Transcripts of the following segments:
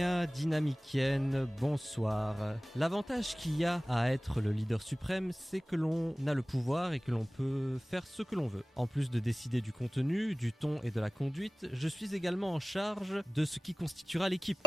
Dynamicien, bonsoir. L'avantage qu'il y a à être le leader suprême, c'est que l'on a le pouvoir et que l'on peut faire ce que l'on veut. En plus de décider du contenu, du ton et de la conduite, je suis également en charge de ce qui constituera l'équipe.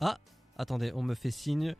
Ah, attendez, on me fait signe.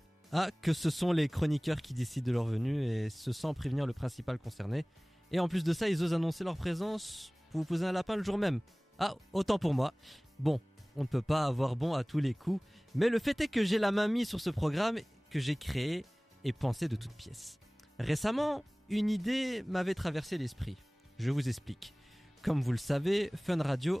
Ah, que ce sont les chroniqueurs qui décident de leur venue et ce sans prévenir le principal concerné. Et en plus de ça, ils osent annoncer leur présence pour vous poser un lapin le jour même. Ah, autant pour moi. Bon, on ne peut pas avoir bon à tous les coups, mais le fait est que j'ai la main mise sur ce programme que j'ai créé et pensé de toutes pièces. Récemment, une idée m'avait traversé l'esprit. Je vous explique. Comme vous le savez, Fun Radio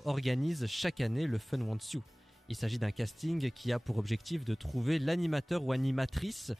organise chaque année le Fun Wants You. Il s'agit d'un casting qui a pour objectif de trouver l'animateur ou animatrice,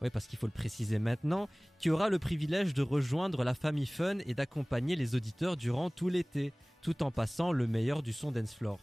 oui parce qu'il faut le préciser maintenant, qui aura le privilège de rejoindre la famille Fun et d'accompagner les auditeurs durant tout l'été, tout en passant le meilleur du son dance floor.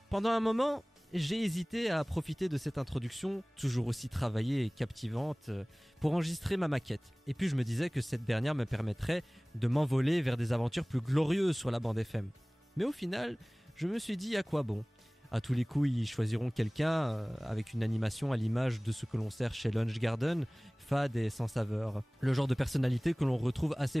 Pendant un moment, j'ai hésité à profiter de cette introduction, toujours aussi travaillée et captivante, euh, pour enregistrer ma maquette. Et puis je me disais que cette dernière me permettrait de m'envoler vers des aventures plus glorieuses sur la bande FM. Mais au final, je me suis dit à quoi bon? À tous les coups, ils choisiront quelqu'un euh, avec une animation à l'image de ce que l'on sert chez Lunch Garden, fade et sans saveur. Le genre de personnalité que l'on retrouve assez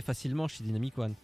facilement chez Dynamic One.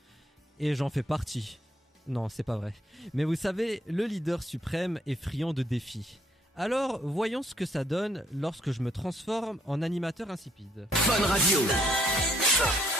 Et j'en fais partie. Non, c'est pas vrai. Mais vous savez, le leader suprême est friand de défis. Alors, voyons ce que ça donne lorsque je me transforme en animateur insipide. Fun Radio.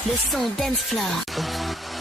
Le son dance floor.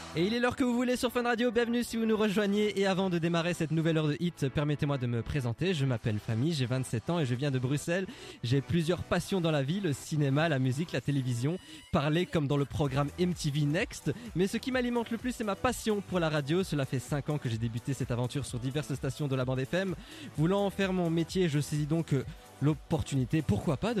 Et il est l'heure que vous voulez sur Fun Radio, bienvenue si vous nous rejoignez. Et avant de démarrer cette nouvelle heure de hit, permettez-moi de me présenter. Je m'appelle Famille, j'ai 27 ans et je viens de Bruxelles. J'ai plusieurs passions dans la vie, le cinéma, la musique, la télévision, parler comme dans le programme MTV Next. Mais ce qui m'alimente le plus, c'est ma passion pour la radio. Cela fait 5 ans que j'ai débuté cette aventure sur diverses stations de la bande FM. Voulant en faire mon métier, je saisis donc l'opportunité, pourquoi pas, de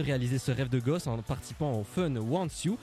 réaliser ce rêve de gosse en participant au Fun Wants You.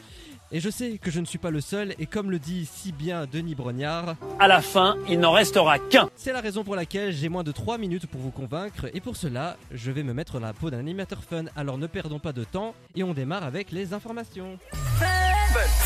Et je sais que je ne suis pas le seul, et comme le dit si bien Denis Brognard, À la fin, il n'en restera qu'un. c'est la raison pour laquelle j'ai moins de 3 minutes pour vous convaincre, et pour cela, je vais me mettre dans la peau d'un animateur fun, alors ne perdons pas de temps, et on démarre avec les informations.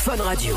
Fun Radio.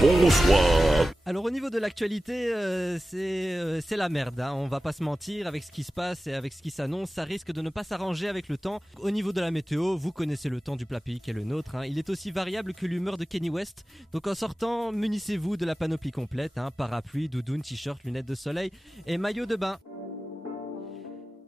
Bonsoir. Alors au niveau de l'actualité, euh, c'est euh, c'est la merde. Hein. On va pas se mentir avec ce qui se passe et avec ce qui s'annonce, ça risque de ne pas s'arranger avec le temps. Au niveau de la météo, vous connaissez le temps du plat pays qui est le nôtre. hein. Il est aussi variable que l'humeur de Kenny West. Donc en sortant, munissez-vous de la panoplie complète hein. parapluie, doudoune, t-shirt, lunettes de soleil et maillot de bain.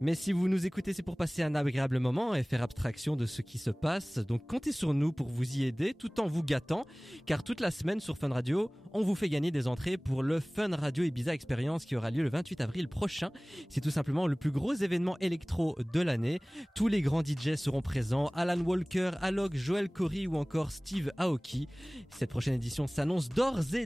Mais si vous nous écoutez, c'est pour passer un agréable moment et faire abstraction de ce qui se passe. Donc comptez sur nous pour vous y aider tout en vous gâtant, car toute la semaine sur Fun Radio, on vous fait gagner des entrées pour le Fun Radio Ibiza Experience qui aura lieu le 28 avril prochain. C'est tout simplement le plus gros événement électro de l'année. Tous les grands DJ seront présents, Alan Walker, Alok, Joel Corey ou encore Steve Aoki. Cette prochaine édition s'annonce d'ores et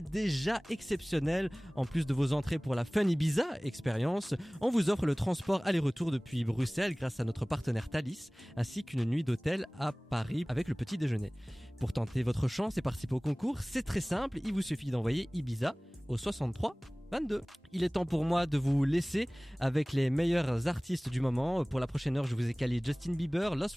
déjà exceptionnelle. En plus de vos entrées pour la Fun Ibiza Experience, on vous offre le transport aller-retour depuis Bruxelles grâce à notre partenaire Thalys, ainsi qu'une nuit d'hôtel à Paris avec le petit déjeuner. Pour tenter votre chance et participer au concours, c'est très simple, il vous suffit d'envoyer Ibiza au 63 22. Il est temps pour moi de vous laisser avec les meilleurs artistes du moment. Pour la prochaine heure, je vous ai calé Justin Bieber, Lost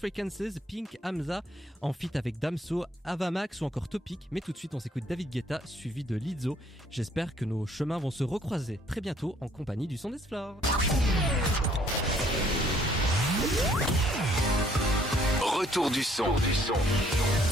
Frequencies, Pink, Hamza, en feat avec Damso, Avamax ou encore Topic. Mais tout de suite, on s'écoute David Guetta suivi de Lizzo. J'espère que nos chemins vont se recroiser très bientôt en compagnie du son d'Esflore. Retour du son. Du son.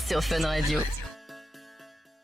Sur Fun Radio.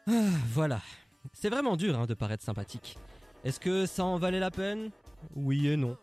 Ah, voilà. C'est vraiment dur hein, de paraître sympathique. Est-ce que ça en valait la peine? Oui et non.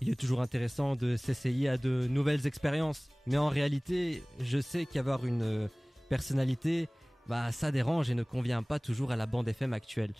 Il est toujours intéressant de s'essayer à de nouvelles expériences. Mais en réalité, je sais qu'avoir une euh, personnalité, bah ça dérange et ne convient pas toujours à la bande FM actuelle.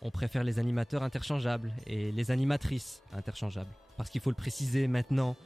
On préfère les animateurs interchangeables et les animatrices interchangeables. Parce qu'il faut le préciser maintenant.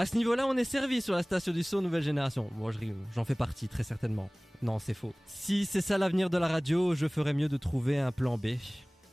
À ce niveau-là, on est servi sur la station du son nouvelle génération. Rigole, j'en fais partie, très certainement. Non, c'est faux. Si c'est ça l'avenir de la radio, je ferais mieux de trouver un plan B.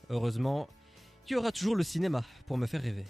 Heureusement, il y aura toujours le cinéma pour me faire rêver.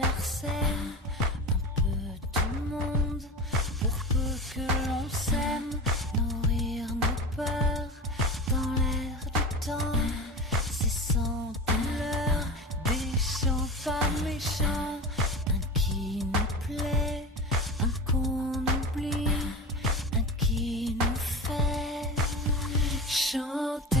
Chanter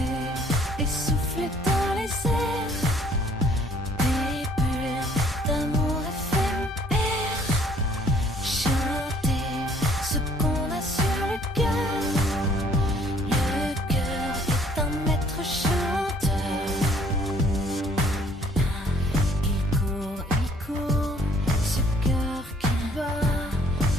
et souffler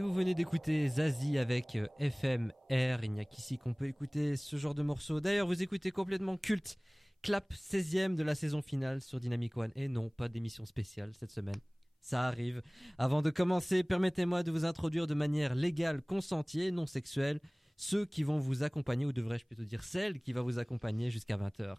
Vous venez d'écouter Zazie avec euh, FMR. Il n'y a qu'ici qu'on peut écouter ce genre de morceau. D'ailleurs, vous écoutez complètement culte. Clap 16ème de la saison finale sur Dynamic One. Et non, pas d'émission spéciale cette semaine. Ça arrive. Avant de commencer, permettez-moi de vous introduire de manière légale, consentie et non sexuelle ceux qui vont vous accompagner, ou devrais-je plutôt dire celle qui va vous accompagner jusqu'à 20h.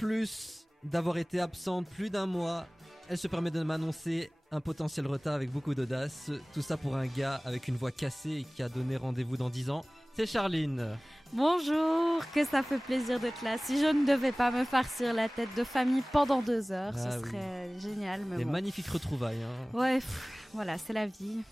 Plus d'avoir été absente plus d'un mois, elle se permet de m'annoncer un potentiel retard avec beaucoup d'audace. Tout ça pour un gars avec une voix cassée et qui a donné rendez-vous dans 10 ans. C'est Charline. Bonjour, que ça fait plaisir d'être là. Si je ne devais pas me farcir la tête de famille pendant deux heures, Ah ce oui. serait génial. Mais Des bon. magnifiques retrouvailles. hein. Ouais, pff, voilà, c'est la vie.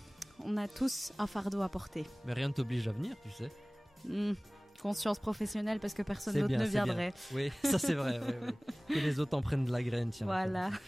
On a tous un fardeau à porter. Mais rien ne t'oblige à venir, tu sais. Hmm, Conscience professionnelle parce que personne d'autre ne bien. viendrait. Oui, ça c'est vrai. oui, oui. Que les autres en prennent de la graine, tiens. Voilà.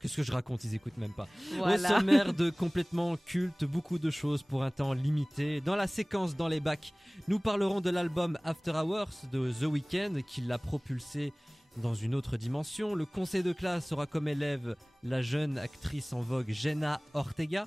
Qu'est-ce que je raconte Ils écoutent même pas. Au voilà. sommaire de complètement culte, beaucoup de choses pour un temps limité. Dans la séquence dans les bacs, nous parlerons de l'album After Hours de The Weeknd qui l'a propulsé dans une autre dimension. Le conseil de classe aura comme élève la jeune actrice en vogue Jenna Ortega.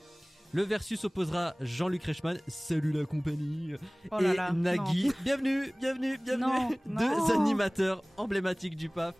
Le versus opposera Jean-Luc Reichmann, salut la compagnie, Oh là et là, Nagui, bienvenue, bienvenue, bienvenue, Non, deux non. animateurs emblématiques du PAF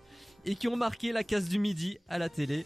et qui ont marqué la case du midi à la télé.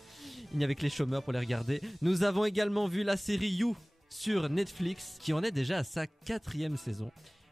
Il n'y avait que les chômeurs pour les regarder. Nous avons également vu la série You sur Netflix qui en est déjà à sa quatrième saison.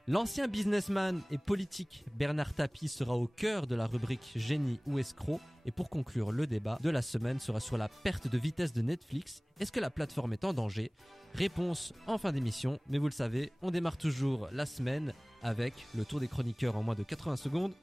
L'ancien businessman et politique Bernard Tapie sera au cœur de la rubrique Génie ou escroc. Et pour conclure, le débat de la semaine sera sur la perte de vitesse de Netflix. Est-ce que la plateforme est en danger? Réponse en fin d'émission. Mais vous le savez, on démarre toujours la semaine avec le tour des chroniqueurs en moins de 80 secondes,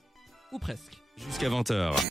ou presque. Jusqu'à 20h.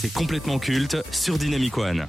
C'est complètement culte sur Dynamic One.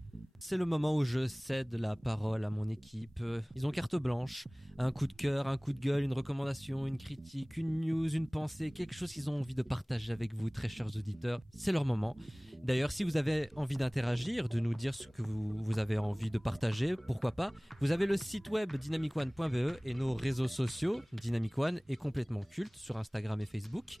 C'est le moment où je cède la parole à mon équipe. Ils ont carte blanche, un coup de cœur, un coup de gueule, une recommandation, une critique, une news, une pensée, quelque chose qu'ils ont envie de partager avec vous, très chers auditeurs. C'est leur moment. D'ailleurs, si vous avez envie d'interagir, de nous dire ce que vous, vous avez envie de partager, pourquoi pas, vous avez le site web dynamicone.be et nos réseaux sociaux. Dynamic One est complètement culte sur Instagram et Facebook.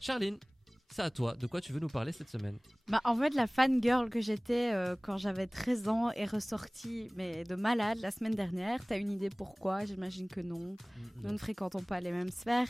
Charline, c'est à toi. De quoi tu veux nous parler cette semaine Bah, en fait, la fangirl que j'étais euh, quand j'avais 13 ans est ressortie, mais de malade, la semaine dernière. T'as une idée pourquoi? J'imagine que non. Nous ne fréquentons pas les mêmes sphères.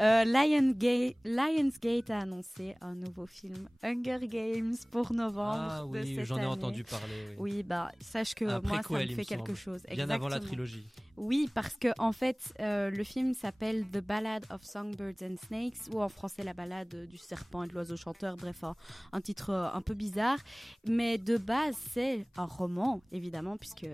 Euh, Lionsgate, Lionsgate a annoncé un nouveau film, Hunger Games, pour novembre. Ah de oui, j'en ai entendu parler. oui. Oui, bah, sache que Un moi, ça me fait me quelque chose. Bien avant la trilogie. Oui, parce que en fait, euh, le film s'appelle The Ballad of Songbirds and Snakes, ou en français La balade du serpent et de l'oiseau chanteur. Bref, un, un titre euh, un peu bizarre. Mais de base, c'est un roman, évidemment, puisque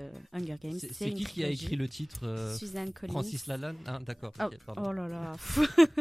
Hunger Games, C'est qui qui a écrit le titre euh, Suzanne Collins. Francis Lalanne? Ah, D'accord. Oh, oh là là.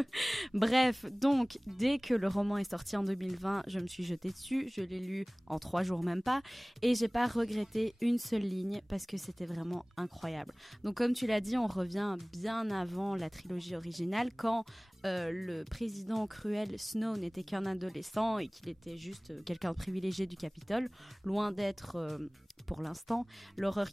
Bref, donc dès que le roman est sorti en 2020, je me suis jetée dessus. Je l'ai lu en trois jours même pas, et j'ai pas regretté une seule ligne parce que c'était vraiment incroyable. Donc comme tu l'as dit, on revient bien avant la trilogie originale quand euh, le président cruel Snow n'était qu'un adolescent et qu'il était juste euh, quelqu'un de privilégié du Capitole, loin d'être euh, pour l'instant l'horreur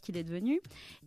qu'il est devenu.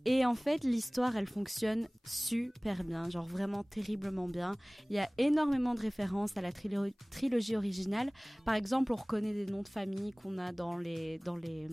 Et en fait, l'histoire, elle fonctionne super bien, genre vraiment terriblement bien. Il y a énormément de références à la trilo- trilogie originale. Par exemple, on reconnaît des noms de famille qu'on a dans les, dans les,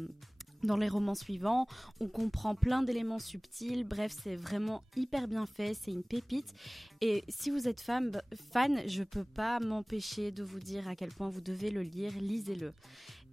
dans les romans suivants. On comprend plein d'éléments subtils. Bref, c'est vraiment hyper bien fait. C'est une pépite. Et si vous êtes fan, fan je peux pas m'empêcher de vous dire à quel point vous devez le lire. Lisez-le.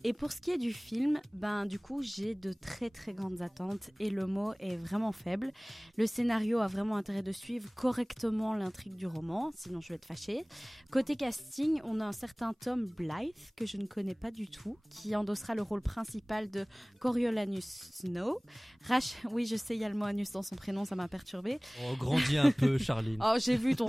Et pour ce qui est du film, ben du coup j'ai de très très grandes attentes et le mot est vraiment faible. Le scénario a vraiment intérêt de suivre correctement l'intrigue du roman, sinon je vais être fâchée. Côté casting, on a un certain Tom Blythe que je ne connais pas du tout, qui endossera le rôle principal de Coriolanus Snow. Rach, oui je sais il y a le mot anus dans son prénom, ça m'a perturbée. Oh, grandis un peu, Charline. Oh, j'ai vu ton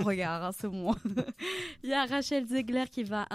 regard, hein, c'est bon. Il y a Rachel Zegler qui va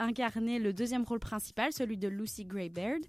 incarner le deuxième rôle principal, celui de Lucy Greybeard,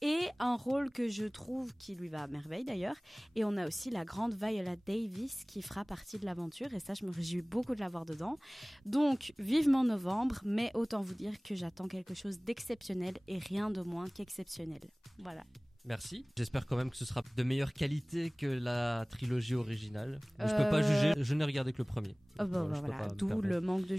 et un rôle que je trouve qui lui va à merveille d'ailleurs. Et on a aussi la grande Viola Davis qui fera partie de l'aventure, et ça, je me réjouis beaucoup de la voir dedans. Donc, vivement novembre, mais autant vous dire que j'attends quelque chose d'exceptionnel et rien de moins qu'exceptionnel. Voilà. Merci. J'espère quand même que ce sera de meilleure qualité que la trilogie originale. Mais Je peux pas Euh, juger, je n'ai regardé que le premier. Oh, bah, Euh, je peux voilà, d'où permettre. le manque de Mais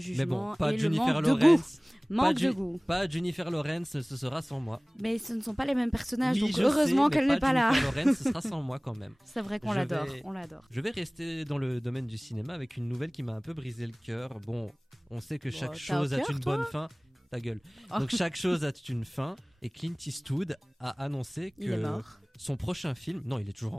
jugement bon, pas et le Jennifer manque de goût. Lawrence. Manque de goût. Pas Jennifer Lawrence, ce sera sans moi. Mais ce ne sont pas les mêmes personnages, Oui, donc heureusement mais qu'elle n'est pas là. Jennifer Lawrence, ce sera sans moi quand même. C'est vrai qu'on l'adore, vais- on l'adore. Je vais rester dans le domaine du cinéma avec une nouvelle qui m'a un peu brisé le cœur. Bon, on sait que Bon, chaque chose a une bonne fin. Ta gueule. Oh. Donc chaque chose a une fin. Et Clint Eastwood a annoncé que son prochain film, non, il est toujours en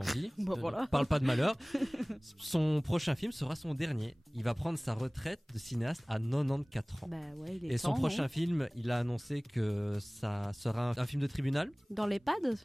vie. Bon, ne voilà. Parle pas de malheur. son prochain film sera son dernier. Il va prendre sa retraite de cinéaste à 94 ans. Bah ouais, il est Et son temps, prochain non film, il a annoncé que ça sera un, un film de tribunal. Dans l'EHPAD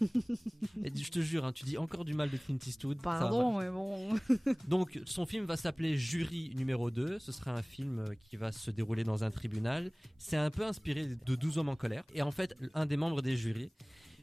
Et je te jure, hein, tu dis encore du mal de Clint Eastwood. Pardon, mais bon. Donc, son film va s'appeler Jury numéro 2. Ce sera un film euh, qui va se dérouler dans un tribunal. C'est un peu inspiré de 12 hommes en colère. Et en fait, un des membres des jurys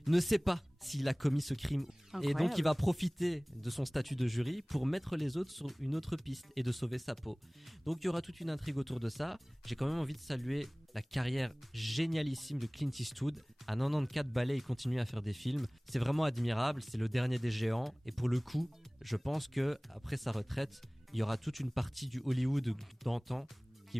ne sait pas s'il a commis ce crime. Et donc, il va profiter de son statut de jury pour mettre les autres sur une autre piste et de sauver sa peau. Donc, il y aura toute une intrigue autour de ça. J'ai quand même envie de saluer la carrière génialissime de Clint Eastwood. À 94 balais, il continue à faire des films. C'est vraiment admirable. C'est le dernier des géants. Et pour le coup, je pense que après sa retraite, il y aura toute une partie du Hollywood d'antan qui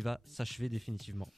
va s'achever définitivement.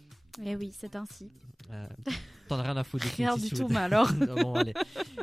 Eh oui, c'est ainsi. Euh, T'en as rien à foutre de Rien Clint du Eastwood. tout, mais alors. bon, allez,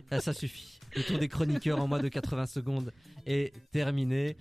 ça, ça suffit. Le tour des chroniqueurs en moins de 80 secondes est terminé.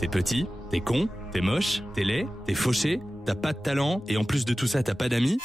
T'es petit, t'es con, t'es moche, t'es laid, t'es fauché, t'as pas de talent et en plus de tout ça t'as pas d'amis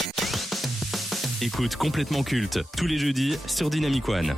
Écoute complètement culte tous les jeudis sur Dynamic One.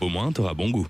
Au moins t'auras bon goût.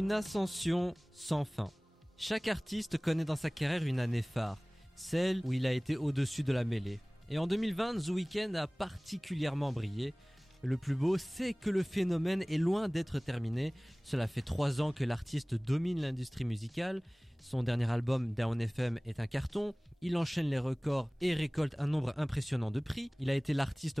Ascension sans fin. Chaque artiste connaît dans sa carrière une année phare, celle où il a été au-dessus de la mêlée. Et en 2020, The Weeknd a particulièrement brillé. Le plus beau, c'est que le phénomène est loin d'être terminé. Cela fait trois ans que l'artiste domine l'industrie musicale. Son dernier album, Down FM, est un carton. Il enchaîne les records et récolte un nombre impressionnant de prix. Il a été l'artiste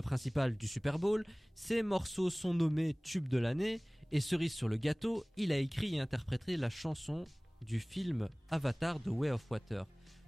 principal du Super Bowl. Ses morceaux sont nommés tubes de l'année. Et cerise sur le gâteau, il a écrit et interprété la chanson du film Avatar The Way of Water.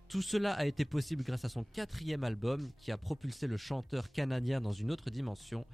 Tout cela a été possible grâce à son quatrième album qui a propulsé le chanteur canadien dans une autre dimension,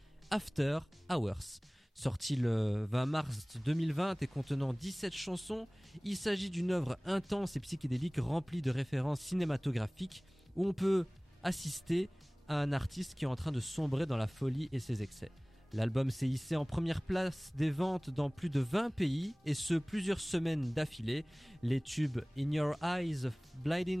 After Hours. Sorti le 20 mars 2020 et contenant 17 chansons, il s'agit d'une œuvre intense et psychédélique remplie de références cinématographiques où on peut assister à un artiste qui est en train de sombrer dans la folie et ses excès. L'album s'est hissé en première place des ventes dans plus de 20 pays et ce plusieurs semaines d'affilée. Les tubes In Your Eyes, Blinding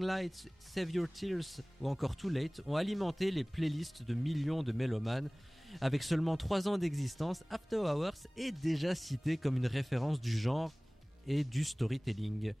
Lights, Save Your Tears ou encore Too Late ont alimenté les playlists de millions de mélomanes. Avec seulement 3 ans d'existence, After Hours est déjà cité comme une référence du genre et du storytelling.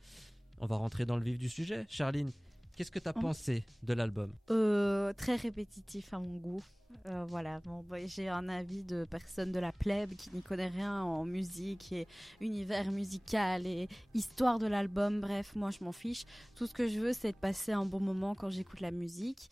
On va rentrer dans le vif du sujet. Charline, qu'est-ce que tu as Mhm. pensé de l'album? Euh, très répétitif à mon goût. Euh, voilà, bon, bah, j'ai un avis de personne de la plèbe qui n'y connaît rien en musique et univers musical et histoire de l'album. Bref, moi je m'en fiche. Tout ce que je veux, c'est de passer un bon moment quand j'écoute la musique.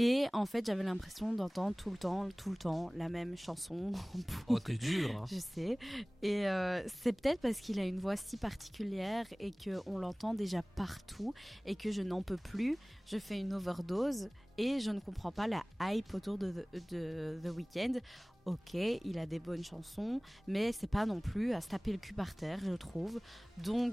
Et en fait, j'avais l'impression d'entendre tout le temps, tout le temps, la même chanson. Oh, t'es dur, hein. Je sais. Et euh, c'est peut-être parce qu'il a une voix si particulière et qu'on l'entend déjà partout et que je n'en peux plus. Je fais une overdose et je ne comprends pas la hype autour de The, Weeknd. Ok, il a des bonnes chansons, mais c'est pas non plus à se taper le cul par terre, je trouve. Donc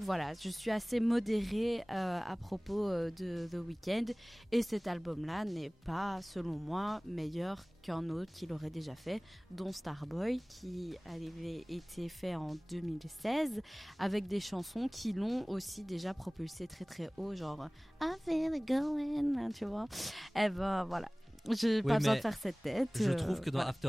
voilà, je suis assez modérée euh, à propos euh, de The Weeknd et cet album-là n'est pas, selon moi, meilleur qu'un autre qu'il aurait déjà fait, dont Starboy, qui avait été fait en 2016, avec des chansons qui l'ont aussi déjà propulsé très très haut, genre I feel it going, tu vois. Eh ben voilà. J'ai Oui, pas besoin de faire cette tête. Je euh, trouve que dans voilà. After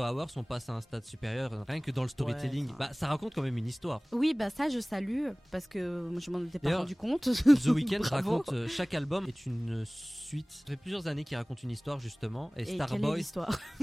Hours, on passe à un stade supérieur, rien que dans le storytelling. Bah, ça raconte quand même une histoire. Oui, bah ça je salue parce que je m'en étais pas rendu compte. The Weeknd raconte, euh, chaque album est une suite. Ça fait plusieurs années qu'il raconte une histoire, justement. Et, Et Starboy,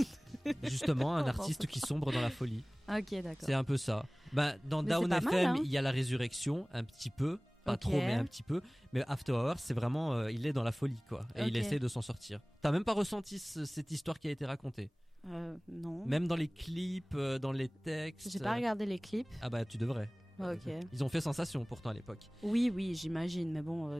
justement, un artiste qui sombre dans la folie. Ok, d'accord. C'est un peu ça. Bah, dans Mais Down FM, hein. il y a la résurrection, un petit peu. Pas trop, mais un petit peu. Mais After Hours, c'est vraiment. euh, il est dans la folie, quoi. Et il essaie de s'en sortir. T'as même pas ressenti ce- cette histoire qui a été racontée? Euh, non. Même dans les clips, euh, dans les textes. J'ai pas euh, regardé les clips. Ah bah, tu devrais. Ok. Ils ont fait sensation pourtant à l'époque. Oui, oui, j'imagine. Mais bon, euh,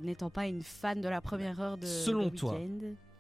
n'étant pas une fan de la première heure de Selon toi.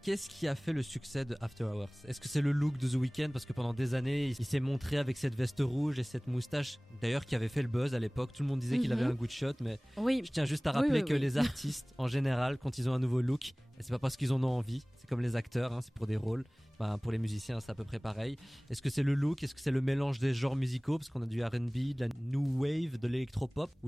Qu'est-ce qui a fait le succès de After Hours? Est-ce que c'est le look de The Weeknd? Parce que pendant des années, il s'est montré avec cette veste rouge et cette moustache, d'ailleurs qui avait fait le buzz à l'époque. Tout le monde disait qu'il Mhm. avait un good shot, mais Oui, je tiens juste à rappeler oui, que les artistes, en général, quand ils ont un nouveau look, c'est pas parce qu'ils en ont envie, c'est comme les acteurs, hein, c'est pour des rôles. Ben, pour les musiciens, c'est à peu près pareil. Est-ce que c'est le look? Est-ce que c'est le mélange des genres musicaux? Parce qu'on a du R&B, de la new wave, de l'électropop, ou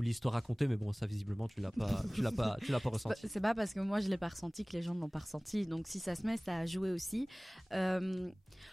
l'histoire racontée, mais bon, ça visiblement, tu l'as pas, tu l'as pas, tu l'as pas Bah, ressenti. C'est pas parce que moi je l'ai pas ressenti que les gens ne l'ont pas ressenti. Donc si ça se met, ça a joué aussi. Euh,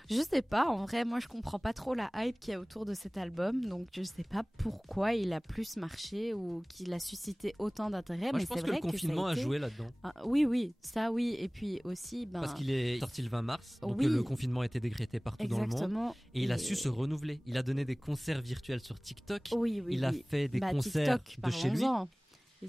je sais pas, en vrai, moi je comprends pas trop la hype qu'il y a autour de cet album. Donc je sais pas pourquoi il a plus marché ou qu'il a suscité autant d'intérêt. Mais je pense que le vrai confinement ça a été- joué là-dedans. Ah, oui, oui, ça oui. Et puis aussi, ben. Parce qu'il est sorti le 20 mars, donc Oui. Le confinement a été décrété partout dans le monde. Et il a su se renouveler. Il a donné des concerts virtuels sur TikTok. Oui, oui. il a fait des Bah, concerts TikTok, de chez lui.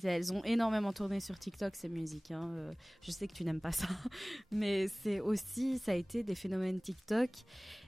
Elles ont énormément tourné sur TikTok ces musiques. hein. Euh, Je sais que tu n'aimes pas ça, mais c'est aussi, ça a été des phénomènes TikTok.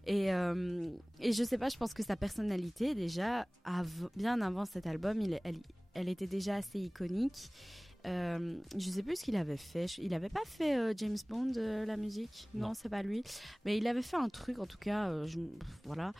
Et, euh, et je sais pas, je pense que sa personnalité, déjà, av- bien avant cet album, il- elle, elle était déjà assez iconique. Euh, je sais plus ce qu'il avait fait. Il avait pas fait euh, James Bond euh, la musique? Non, Non. c'est pas lui. Mais il avait fait un truc en tout cas. je- voilà.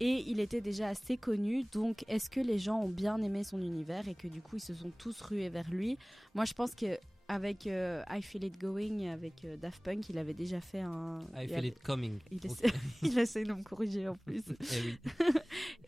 Et il était déjà assez connu. Donc est-ce que les gens ont bien aimé son univers et que du coup ils se sont tous rués vers lui? Moi je pense que avec euh, I Feel It Going avec euh, Daft Punk, il avait déjà fait un. I il feel it coming. il essaie, il essaie de me corriger en plus. Eh oui.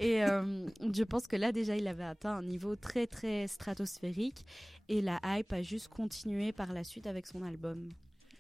Et euh, je pense que là déjà il avait atteint un niveau très très stratosphérique et la hype a juste continué par la suite avec son album.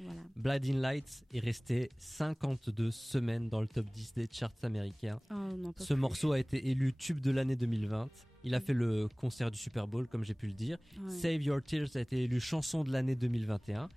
Voilà. Blinding Lights est resté 52 semaines dans le top 10 des charts américains. Oh, Ce plus. morceau a été élu tube de l'année 2020. Il a fait le concert du Super Bowl, comme j'ai pu le dire. Ouais. Save Your Tears a été élu chanson de l'année 2021.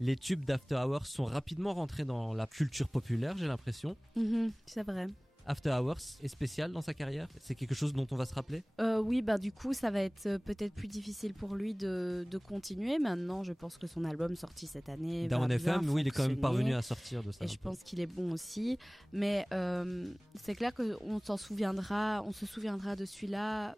Les tubes d'After Hours sont rapidement rentrés dans la culture populaire, j'ai l'impression. Mhm, c'est vrai. After Hours est spécial dans sa carrière? C'est quelque chose dont on va se rappeler? Euh, oui, bah du coup, ça va être euh, peut-être plus difficile pour lui de, de continuer. Maintenant, je pense que son album sorti cette année. bien FM, oui, il est quand même parvenu à sortir de ça. Et je pense qu'il est bon aussi. Mais euh, c'est clair qu'on s'en souviendra, on se souviendra de celui-là.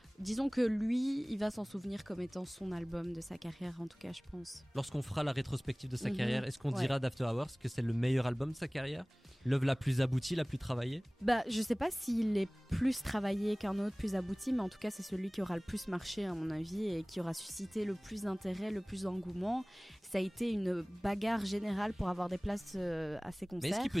Disons que lui, il va s'en souvenir comme étant son album de sa carrière, en tout cas, je pense. Lorsqu'on fera la rétrospective de sa Mhm, carrière, est-ce qu'on ouais. dira d'After Hours que c'est le meilleur album de sa carrière? L'œuvre la plus aboutie, la plus travaillée? Bah, je sais pas s'il est plus travaillé qu'un autre, plus abouti, mais en tout cas, c'est celui qui aura le plus marché, à mon avis, et qui aura suscité le plus d'intérêt, le plus d'engouement. Ça a été une bagarre générale pour avoir des places euh, à ses Mais concerts. est-ce qu'il peut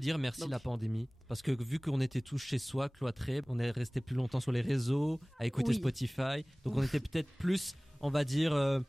dire merci Donc- la pandémie? Parce que vu qu'on était tous chez soi, cloîtrés, on est resté plus longtemps sur les réseaux, à écouter Oui. Spotify, donc on était peut-être plus, on va dire, euh,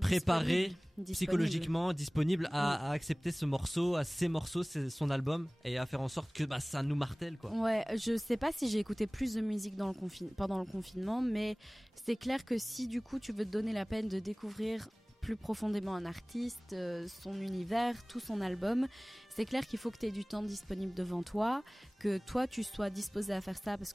préparé Disponible. Psychologiquement, disponible à, à accepter ce morceau, à ces morceaux, c'est son album, et à faire en sorte que bah, ça nous martèle quoi. Ouais, je sais pas si j'ai écouté plus de musique dans le confin- pendant le confinement, mais c'est clair que si du coup tu veux te donner la peine de découvrir plus profondément un artiste, euh, son univers, tout son album, c'est clair qu'il faut que tu aies du temps disponible devant toi, que toi tu sois disposé à faire ça parce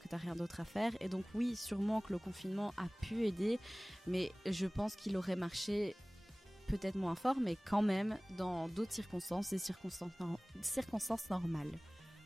que tu rien d'autre à faire. Et donc oui, sûrement que le confinement a pu aider, mais je pense qu'il aurait marché peut-être moins fort, mais quand même dans d'autres circonstances, des circonstances, circonstances normales.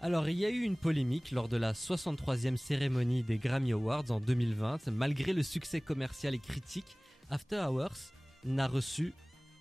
Alors, il y a eu une polémique lors de la 63e cérémonie des Grammy Awards en 2020. Malgré le succès commercial et critique, After Hours n'a reçu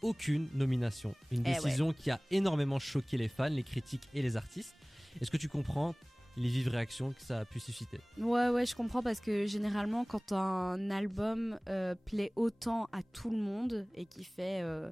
aucune nomination. Une Eh décision qui a énormément choqué les fans, les critiques et les artistes. Est-ce que tu comprends les vives réactions que ça a pu susciter? Ouais, ouais, je comprends parce que généralement, quand un album euh, plaît autant à tout le monde et qui fait, euh,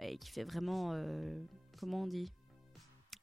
et qui fait vraiment. euh, comment on dit?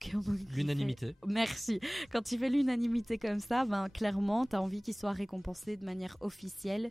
Fait- L'unanimité. Merci. Quand il fait l'unanimité comme ça, ben, clairement, tu as envie qu'il soit récompensé de manière officielle.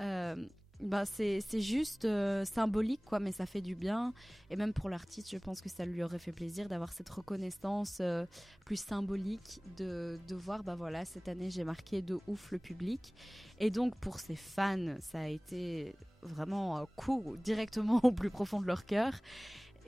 Euh, ben, c'est juste euh, symbolique, quoi, mais ça fait du bien. Et même pour l'artiste, je pense que ça lui aurait fait plaisir d'avoir cette reconnaissance euh, plus symbolique, de, de voir, bah voilà, cette année, j'ai marqué de ouf le public. Et donc, pour ses fans, ça a été vraiment un coup directement au plus profond de leur cœur.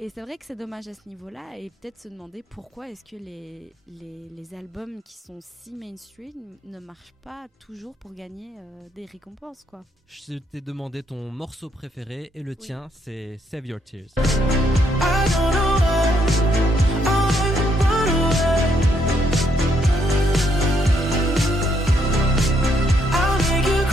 Et c'est vrai que c'est dommage à ce niveau-là, et peut-être se demander pourquoi est-ce que les, les, les albums qui sont si mainstream ne marchent pas toujours pour gagner euh, des récompenses, quoi. Je t'ai demandé ton morceau préféré et le tien, c'est Save Your Tears.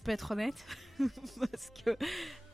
Je peux être honnête, parce que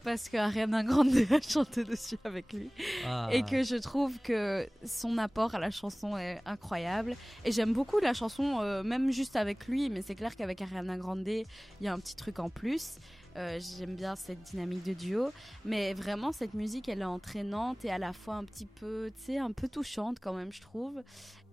parce que Ariana Grande a chanté dessus avec lui. Ah. et que je trouve que son apport à la chanson est incroyable. Et j'aime beaucoup la chanson, euh, même juste avec lui, mais c'est clair qu'avec Ariana Grande, il y a un petit truc en plus. Euh, J'aime bien cette dynamique de duo, mais vraiment cette musique, elle est entraînante et à la fois un petit peu, tu sais, un peu touchante quand même, je trouve.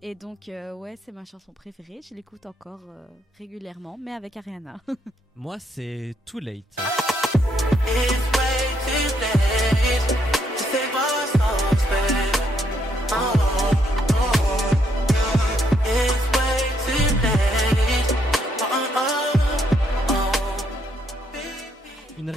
Et donc, euh, ouais, c'est ma chanson préférée. Je l'écoute encore euh, régulièrement, mais avec Ariana. Moi, c'est Too Late.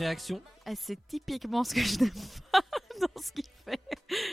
Réaction Ah, c'est typiquement ce que je n'aime pas dans ce qu'il fait.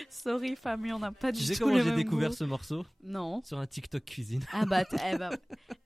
Sorry, famille, on n'a pas du Tu sais tout comment j'ai découvert ce morceau? Non. Sur un TikTok cuisine. Ah bah, eh ben,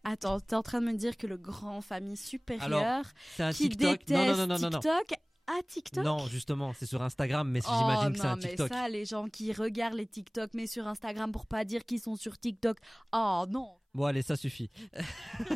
attends, t'es en train de me dire que le grand famille supérieur Alors, qui TikTok. déteste Non, non, non, non, non, non. TikTok à TikTok? Non, justement, c'est sur Instagram, mais Oh, j'imagine que c'est un mais TikTok. ça, les gens qui regardent les TikTok, mais sur Instagram pour pas dire qu'ils sont sur TikTok. Oh non. Bon, allez, ça suffit.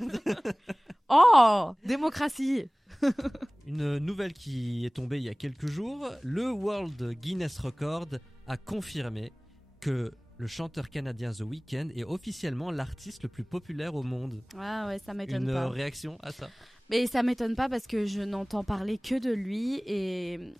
Oh, démocratie. Une nouvelle qui est tombée il y a quelques jours, le World Guinness Record a confirmé que le chanteur canadien The Weeknd est officiellement l'artiste le plus populaire au monde. Ah ouais, ça m'étonne Une pas. réaction à ça? Mais ça m'étonne pas parce que je n'entends parler que de lui et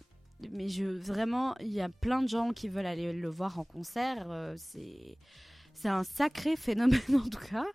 mais je vraiment il y a plein de gens qui veulent aller le voir en concert. euh, c'est c'est un sacré phénomène en tout cas.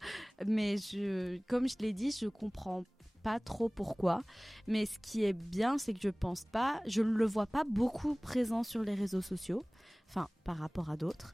Mais je comme je l'ai dit, je comprends trop pourquoi. Mais ce qui est bien, c'est que je pense pas, je le vois pas beaucoup présent sur les réseaux sociaux, enfin par rapport à d'autres.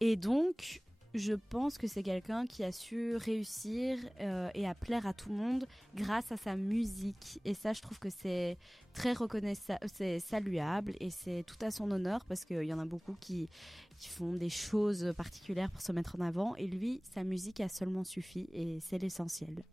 Et donc, je pense que c'est quelqu'un qui a su réussir euh, et à plaire à tout le monde grâce à sa musique. Et ça, je trouve que c'est très reconnaissable, c'est saluable et c'est tout à son honneur parce qu'il y en a beaucoup qui, qui font des choses particulières pour se mettre en avant. Et lui, sa musique a seulement suffi et c'est l'essentiel.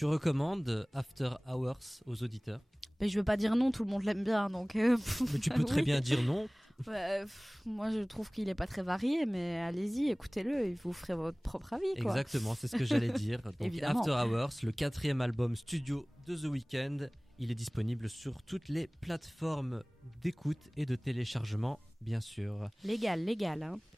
Tu recommandes After Hours aux auditeurs Mais je veux pas dire non, tout le monde l'aime bien, donc. euh, Mais tu peux très oui. bien dire non. Ouais, pff, moi, je trouve qu'il est pas très varié, mais allez-y, écoutez-le et vous ferez votre propre avis, quoi. Exactement, c'est ce que j'allais dire. Donc Évidemment. After Hours, le quatrième album studio de The Weeknd, il est disponible sur toutes les plateformes d'écoute et de téléchargement, bien sûr. Légal, légal, hein.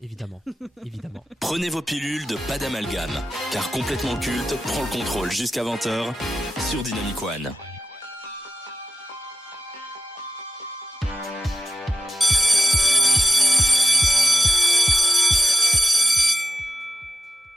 Évidemment, évidemment. Prenez vos pilules de pas d'amalgame, car complètement culte prend le contrôle jusqu'à 20h sur Dynamic One.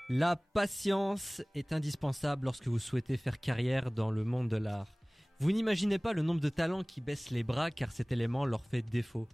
La patience est indispensable lorsque vous souhaitez faire carrière dans le monde de l'art. Vous n'imaginez pas le nombre de talents qui baissent les bras car cet élément leur fait défaut.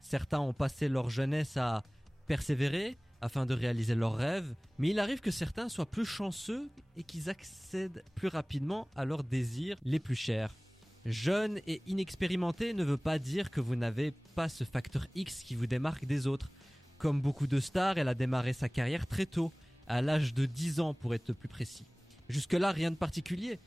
Certains ont passé leur jeunesse à persévérer afin de réaliser leurs rêves, mais il arrive que certains soient plus chanceux et qu'ils accèdent plus rapidement à leurs désirs les plus chers. Jeune et inexpérimenté ne veut pas dire que vous n'avez pas ce facteur X qui vous démarque des autres. Comme beaucoup de stars, elle a démarré sa carrière très tôt, à l'âge de 10 ans pour être plus précis. Jusque-là, rien de particulier.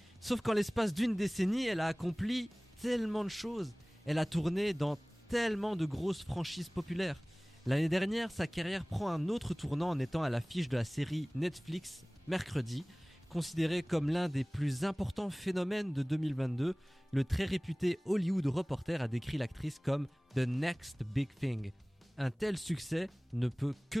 Sauf qu'en l'espace d'une décennie, elle a accompli tellement de choses. Elle a tourné dans tellement de grosses franchises populaires. L'année dernière, sa carrière prend un autre tournant en étant à l'affiche de la série Netflix Mercredi, considéré comme l'un des plus importants phénomènes de 2022. Le très réputé Hollywood Reporter a décrit l'actrice comme The Next Big Thing. Un tel succès ne peut que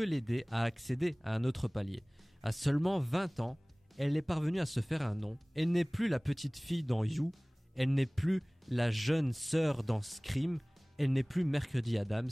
l'aider à accéder à un autre palier. À seulement 20 ans, elle est parvenue à se faire un nom. Elle n'est plus la petite fille dans You, elle n'est plus la jeune sœur dans Scream, elle n'est plus Mercredi Adams,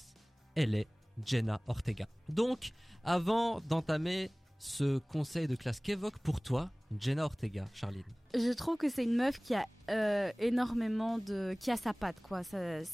elle est Jenna Ortega. Donc, avant d'entamer ce conseil de classe qu'évoque pour toi Jenna Ortega, Charline Je trouve que c'est une meuf qui a euh, énormément de. qui a sa patte, quoi. C'est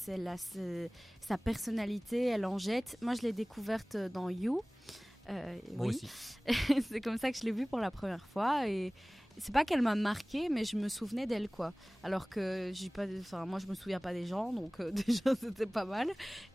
sa personnalité, elle en jette. Moi, je l'ai découverte dans You. Euh, Moi oui. aussi. c'est comme ça que je l'ai vue pour la première fois. Et c'est pas qu'elle m'a marqué, mais je me souvenais d'elle, quoi. Alors que j'ai pas. Enfin, moi, je me souviens pas des gens, donc euh, déjà, c'était pas mal.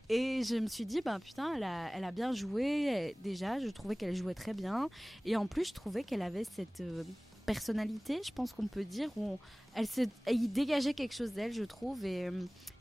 Et je me suis dit, ben putain, elle a, elle a bien joué. Déjà, je trouvais qu'elle jouait très bien. Et en plus, je trouvais qu'elle avait cette. euh, personnalité, je pense qu'on peut dire, où on- elle se, il dégageait quelque chose d'elle, je trouve, et,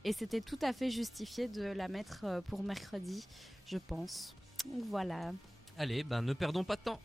et c'était tout à fait justifié de la mettre pour mercredi, je pense. Donc Voilà. Allez, ben ne perdons pas de temps.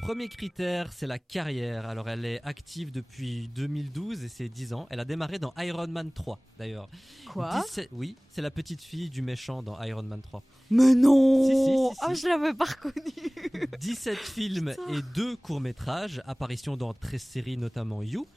Premier critère, c'est la carrière. Alors elle est active depuis 2012 et c'est 10 ans. Elle a démarré dans Iron Man 3 d'ailleurs. Quoi 17 Oui, c'est la petite fille du méchant dans Iron Man 3. Mais non Si, si, si, si. Ah, je l'avais pas reconnue 17 films Putain. et 2 courts-métrages, apparition dans 13 séries notamment You.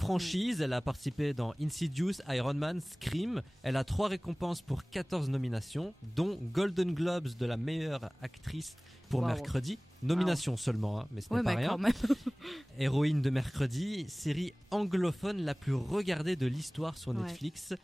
Franchise, elle a participé dans Insidious, Iron Man, Scream. Elle a 3 récompenses pour 14 nominations, dont Golden Globes de la meilleure actrice pour Wow. mercredi. Nomination seulement, hein, mais ce n'est Ouais, pas rien. même. Héroïne de mercredi, série anglophone la plus regardée de l'histoire sur Ouais. Netflix.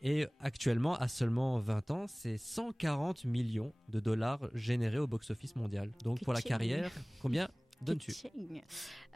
Et actuellement, à seulement 20 ans, c'est 140 millions de dollars générés au box-office mondial. Donc pour la carrière, combien donnes-tu?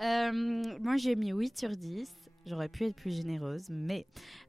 Euh, Moi, j'ai mis 8 sur 10. J'aurais pu être plus généreuse, mais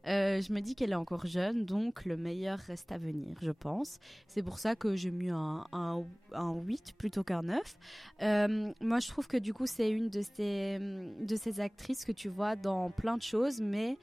euh, je me dis qu'elle est encore jeune, donc le meilleur reste à venir, je pense. C'est pour ça que j'ai mis un, un, un 8 plutôt qu'un 9. Euh, moi, je trouve que du coup, c'est une de ces, de ces actrices que tu vois dans plein de choses, mais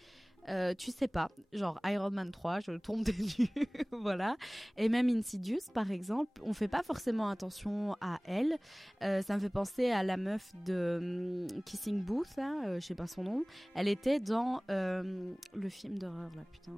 euh, tu sais pas. Genre Iron Man 3, je tombe des nues, voilà. Et même Insidious, par exemple, on fait pas forcément attention à elle. Euh, ça me fait penser à la meuf de hum, Kissing Booth, euh, je sais pas son nom. Elle était dans euh, le film d'horreur, là, putain,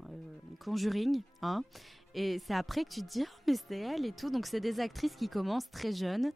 Conjuring, hein. Et c'est après que tu te dis, oh, mais c'est elle et tout. Donc, c'est des actrices qui commencent très jeunes.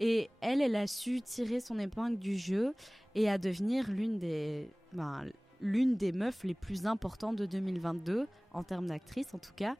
Et elle, elle a su tirer son épingle du jeu et à devenir l'une des, ben, l'une des meufs les plus importantes de 2022, en termes d'actrice en tout cas.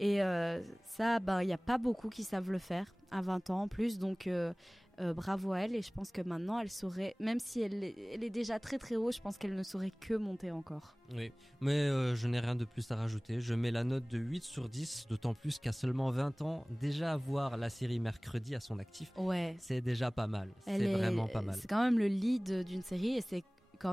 Et euh, ça, ben, il n'y a pas beaucoup qui savent le faire à 20 ans en plus. Donc, euh, euh, bravo à elle. Et je pense que maintenant, elle saurait, même si elle est, elle est déjà très très haut, je pense qu'elle ne saurait que monter encore. Oui, mais euh, je n'ai rien de plus à rajouter. Je mets la note de 8 sur 10, d'autant plus qu'à seulement 20 ans, déjà avoir la série mercredi à son actif, Ouais. c'est déjà pas mal. C'est est- vraiment pas mal. C'est quand même le lead d'une série et c'est quand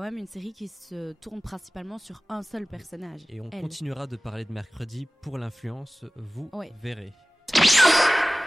même une série qui se tourne principalement sur un seul personnage. Et on elle. continuera de parler de mercredi pour l'influence, vous verrez.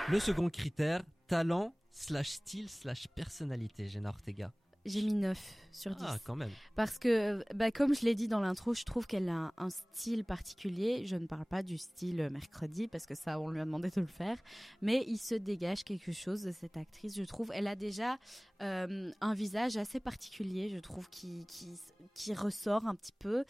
Le second critère, talent slash style slash personnalité, Jenna Ortega. J'ai mis 9 sur 10. Ah, quand même. Parce que, bah, comme je l'ai dit dans l'intro, je trouve qu'elle a un, un style particulier. Je ne parle pas du style euh, mercredi, parce que ça, on lui a demandé de le faire. Mais il se dégage quelque chose de cette actrice, je trouve. Elle a déjà euh, un visage assez particulier, je trouve, qui, qui, qui ressort un petit peu.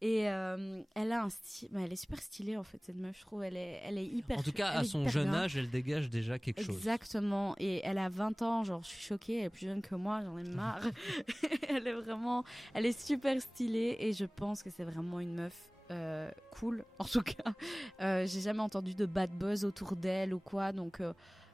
Et euh, elle a un style. bah, elle est super stylée, en fait, cette meuf, je trouve. Elle est, elle est hyper. En tout cas, à son jeune bien. âge, elle dégage déjà quelque chose. Exactement. Et elle a 20 ans, genre je suis choquée, elle est plus jeune que moi, j'en ai marre. elle est vraiment, elle est super stylée et je pense que c'est vraiment une meuf euh, cool. En tout cas, Euh, j'ai jamais entendu de bad buzz autour d'elle ou quoi, donc euh,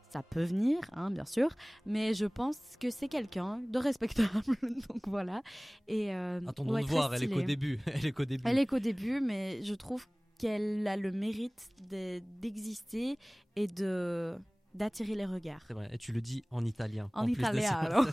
ça peut venir, hein, bien sûr. Mais je pense que c'est quelqu'un de respectable, donc voilà. Et Attendons ouais, de voir, elle est qu'au début. Elle est qu'au début. Elle est qu'au début, mais je trouve qu'elle a le mérite de- d'exister et de d'attirer les regards. C'est vrai, et tu le dis en italien. En italien, alors.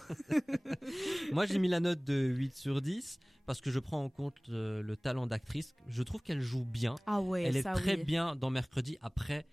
Moi, j'ai mis la note de 8 sur 10 parce que je prends en compte euh, le talent d'actrice. Je trouve qu'elle joue bien. Ah ouais, Elle est ça très oui. bien dans Mercredi. Après,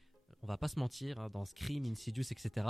on va pas se mentir, hein, dans Scream, Insidious, etc.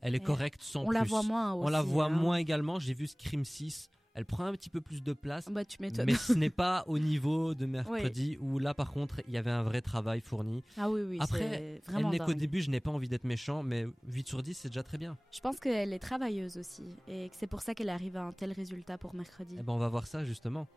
Elle est Et correcte sans On la plus. voit moins aussi. On la voit hein. moins également. J'ai vu Scream 6. Elle prend un petit peu plus de place. Bah tu m'étonnes. Mais ce n'est pas au niveau de mercredi où là par contre il y avait un vrai travail fourni. Ah oui, oui, Après, Elle n'est qu'au début, je n'ai pas envie d'être méchant, mais 8 sur 10 c'est déjà très bien. Je pense qu'elle est travailleuse aussi et que c'est pour ça qu'elle arrive à un tel résultat pour mercredi. Eh ben on va voir ça justement.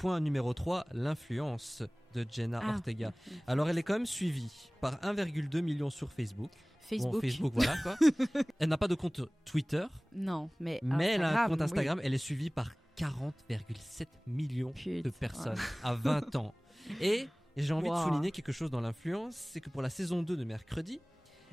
Point numéro 3, l'influence de Jenna Ah, Ortega. Alors elle est quand même suivie par 1,2 million sur Facebook. Facebook. Bon, Facebook voilà quoi. elle n'a pas de compte Twitter, Non, mais mais elle a un Instagram, compte oui. Instagram. Elle est suivie par 40,7 millions de personnes à 20 ans. Et j'ai envie Wow. de souligner quelque chose dans l'influence, c'est que pour la saison 2 de mercredi,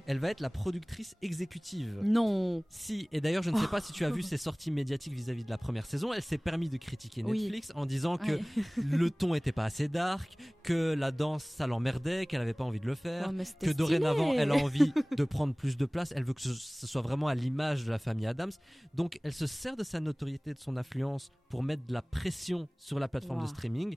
elle va être la productrice exécutive. Non. Si, et d'ailleurs, je ne sais pas si tu as vu ses sorties médiatiques vis-à-vis de la première saison. Elle s'est permis de critiquer Oui. Netflix en disant que Ouais. le ton était pas assez dark, que la danse ça l'emmerdait, qu'elle avait pas envie de le faire, Oh, que dorénavant elle a envie de prendre plus de place. Elle veut que ce, soit vraiment à l'image de la famille Adams. Donc elle se sert de sa notoriété, de son influence pour mettre de la pression sur la plateforme de streaming.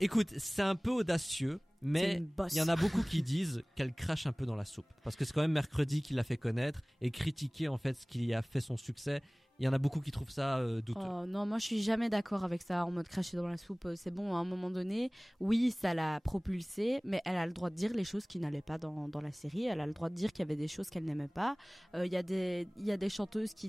Écoute, c'est un peu audacieux, mais il y en a beaucoup qui disent qu'elle crache un peu dans la soupe. Parce que c'est quand même mercredi qui l'a fait connaître et critiquer en fait ce qui a fait son succès. Il y en a beaucoup qui trouvent ça euh, douteux. Oh, non, moi je suis jamais d'accord avec ça en mode cracher dans la soupe. euh, C'est bon, à un moment donné, oui, ça l'a propulsée, mais elle a le droit de dire les choses qui n'allaient pas dans, dans la série. Elle a le droit de dire qu'il y avait des choses qu'elle n'aimait pas. Euh, Il y, a des- y a des chanteuses qui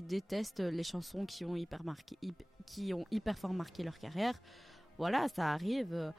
détestent les chansons qui ont hyper, marqué, qui ont hyper fort marqué leur carrière. Voilà, ça arrive.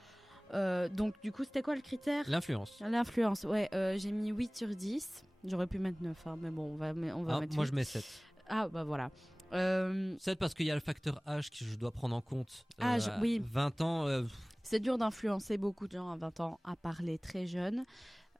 Euh, donc, du coup, c'était quoi le critère? L'influence. L'influence, ouais, euh, j'ai mis 8 sur 10. J'aurais pu mettre 9, hein, mais bon, on va, on va Ah, mettre moi 8. je mets 7. Ah, bah voilà. Euh, 7 parce qu'il y a le facteur âge que je dois prendre en compte. Euh, Âge, à oui. 20 ans, euh, C'est dur d'influencer beaucoup de gens à 20 ans à parler très jeune.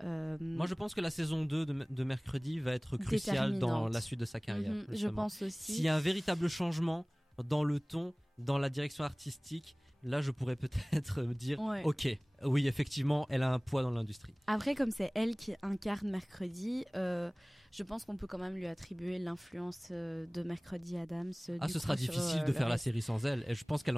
Euh, moi je pense que la saison 2 de, de mercredi va être cruciale dans la suite de sa carrière. mhm, je pense aussi. S'il y a un véritable changement dans le ton, dans la direction artistique, là je pourrais peut-être me dire Ouais. ok, oui effectivement elle a un poids dans l'industrie. Après, comme c'est elle qui incarne mercredi, euh, je pense qu'on peut quand même lui attribuer l'influence euh, de Mercredi Adams. euh, Ah, ce sera sur, difficile euh, de faire la série sans elle. Et je pense qu'elle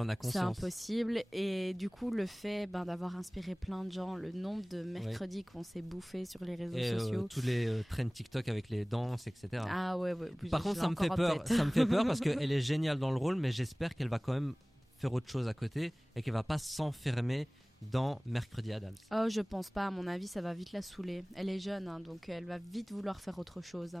en a C'est conscience. impossible. Et du coup, le fait ben, d'avoir inspiré plein de gens, le nombre de mercredis qu'on s'est bouffé sur les réseaux Et euh, sociaux. tous les trends TikTok avec les danses, etc. Ah ouais, ouais. Par contre, ça me fait peur. Ça me fait peur parce qu'elle est géniale dans le rôle, mais j'espère qu'elle va quand même faire autre chose à côté et qu'elle va pas s'enfermer dans Mercredi Adams. Oh, je pense pas. À mon avis, ça va vite la saouler. Elle est jeune, hein, donc elle va vite vouloir faire autre chose, à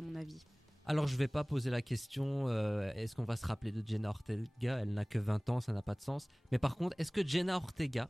mon avis. Alors, je vais pas poser la question euh, est-ce qu'on va se rappeler de Jenna Ortega? Elle n'a que 20 ans, ça n'a pas de sens. Mais par contre, est-ce que Jenna Ortega,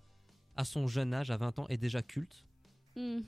à son jeune âge, à 20 ans, est déjà culte? Mhm.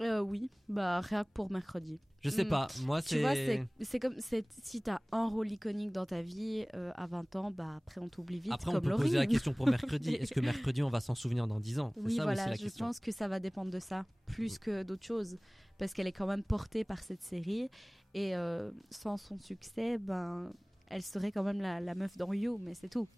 Euh, oui, bah rien que pour mercredi. Je sais Mm. pas. Moi, Tu vois, c'est. c'est c'est comme c'est- si t'as un rôle iconique dans ta vie euh, à 20 ans, bah après on t'oublie vite. Après, on comme peut poser la question pour mercredi. Est-ce que mercredi, on va s'en souvenir dans 10 ans? C'est Oui, ça voilà, la je question. pense que ça va dépendre de ça, plus Mm. que d'autres choses. Parce qu'elle est quand même portée par cette série. Et euh, sans son succès, ben, elle serait quand même la, la meuf dans You, mais c'est tout.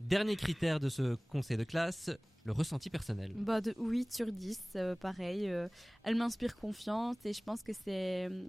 Dernier critère de ce conseil de classe le ressenti personnel. Bah, de 8 sur 10, euh, pareil. euh, elle m'inspire confiance et je pense que c'est euh,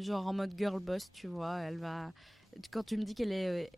genre en mode girl boss, tu vois. Elle va. Quand tu me dis qu'elle est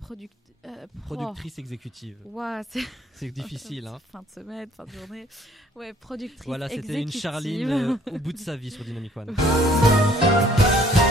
product- pro- Productrice exécutive. Ouah, c'est difficile, hein. fin de semaine, fin de journée. Ouais, productrice. Voilà, c'était une. Charline au bout de sa vie sur Dynamic One.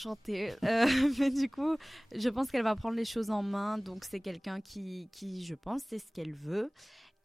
Enchantée. Euh, mais du coup, je pense qu'elle va prendre les choses en main. Donc, c'est quelqu'un qui, qui, je pense, sait ce qu'elle veut.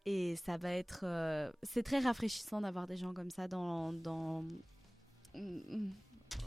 Et ça va être. euh, c'est très rafraîchissant d'avoir des gens comme ça dans. dans...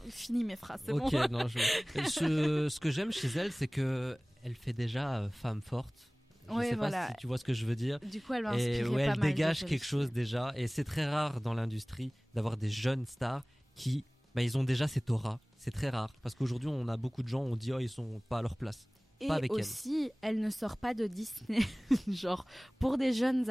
Fini mes phrases, c'est Ok, bon. non, je- je- ce que j'aime chez elle, c'est que elle fait déjà euh, femme forte. Je Ouais, sais voilà. pas si tu vois ce que je veux dire. Du coup, elle va Et ouais, pas elle mal dégage quelque chose déjà. Et c'est très rare dans l'industrie d'avoir des jeunes stars qui, bah, ils ont déjà cette aura. C'est très rare parce qu'aujourd'hui, on a beaucoup de gens, on dit oh ils sont pas à leur place. Et pas avec elle. aussi, elle. ne sort pas de Disney. Genre, pour des jeunes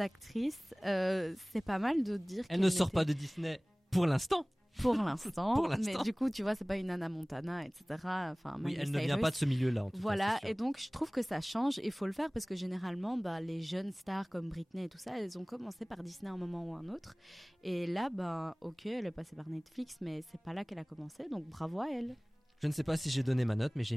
actrices, euh, c'est pas mal de dire Elle qu'elle ne sort pas de Disney pour l'instant. Pour l'instant. Mais du coup, tu vois, c'est pas une Anna Montana, etc. Enfin, Oui, elle ne vient pas de ce milieu-là. en tout cas, Voilà, et donc je trouve que ça change et il faut le faire parce que généralement, bah, les jeunes stars comme Britney et tout ça, elles ont commencé par Disney à un moment ou un autre. Et là, bah, ok, elle est passée par Netflix, mais c'est pas là qu'elle a commencé, donc bravo à elle. Je ne sais pas si j'ai donné ma note, mais j'ai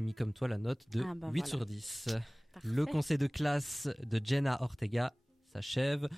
mis comme toi la note de Ah bah 8 voilà. sur 10. Parfait. Le conseil de classe de Jenna Ortega s'achève.